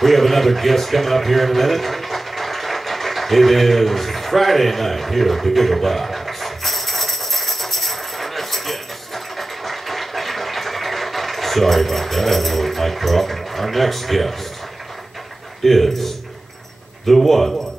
We have another guest coming up here in a minute. It is Friday night here at the Gigglebox. Our next guest. Sorry about that, I have a little mic problem. Our next guest is the one,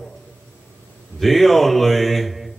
the only,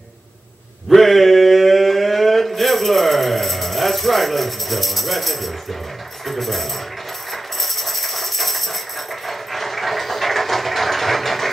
Red Nibbler. That's right, ladies and gentlemen. Red Nibbler's coming. Stick around.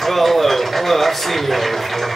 Well, Hello, I've seen you all before.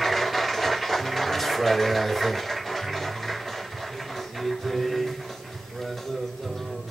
It's Friday night, I think.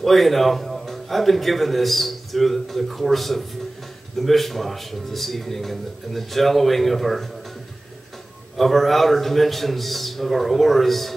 Well, you know, I've been given this through the, the course of the mishmash of this evening and the, and the jelloing of our of our outer dimensions of our auras.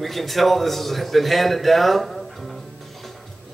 We can tell this has been handed down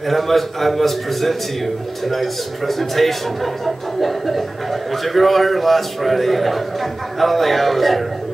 and I must, I must present to you tonight's presentation, which if you're all here last Friday, you know, I don't think I was here.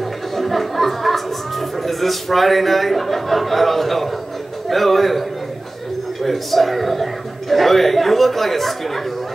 Is, is this Friday night? I don't know. No, wait. Wait, Saturday. Okay, you look like a skinny girl.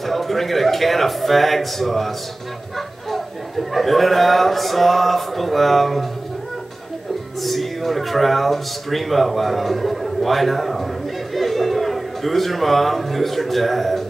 Tell bringing a can of fag sauce. In and out, soft but. See in a crowd, scream out loud. Why now? Who's your mom? Who's your dad?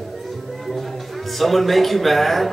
Someone make you mad?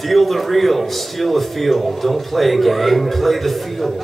Deal the real, steal the field. Don't play a game, play the field.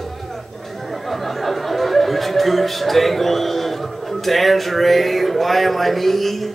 Hoochie pooch, dangle, dangeray, why am I me?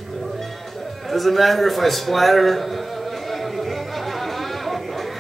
Does it matter if I splatter?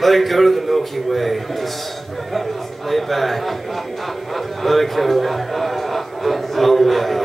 Let it go to the Milky Way. Just lay back. Let it go all the way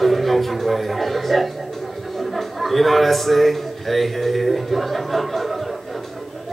to the Milky Way. You know what I say? Hey, hey, hey.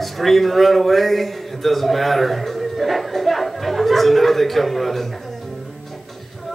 Scream and run away? It doesn't matter. Because I know they come running.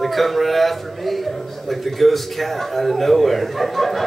They come run after me like the ghost cat out of nowhere.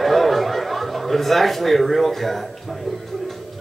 Oh, but it's actually a real cat.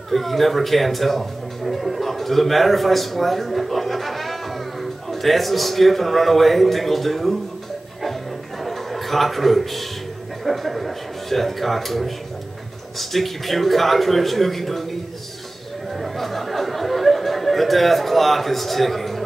But you never can tell. Does it matter if I splatter? Dance and skip and run away, dingle do. Cockroach. Chef cockroach. Sticky puke cockroach, oogie boogies. The death clock is ticking.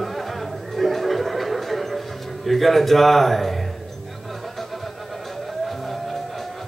You're gonna die.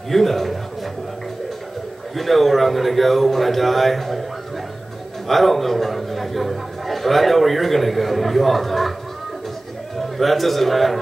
You know. You know where I'm gonna go when I die. I don't know where I'm gonna go, but I know where you're gonna go when you all die. But that doesn't matter.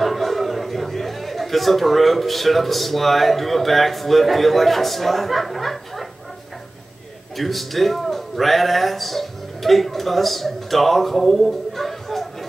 Piss up a rope, shut up a slide, do a backflip, the electric slide. Goose dick, rat ass, pig puss, dog hole,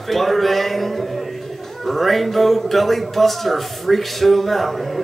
butter bang, rainbow belly buster, freak show mountain. I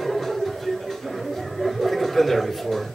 think I've been there before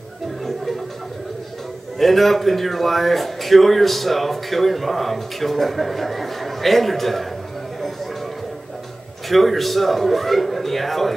end up in your life, kill yourself, kill your mom, kill and your dad. Kill yourself in the alley.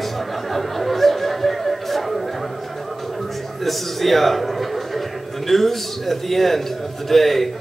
This is the uh, the news at the end of the day.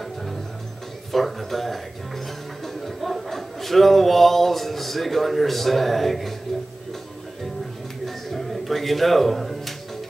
Fart in a bag. Shit on the walls and zig on your zag. But you know,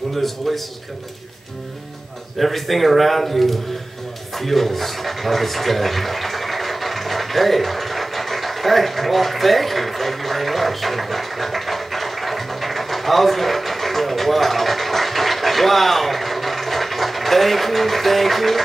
when those voices come in. Everything around you feels like it's dead. Hey, hey, well, thank you, thank you very much. I was gonna, wow, wow. Thank you, thank you,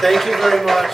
thank you very much.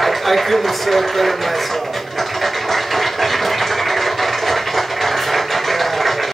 I, I couldn't it better myself.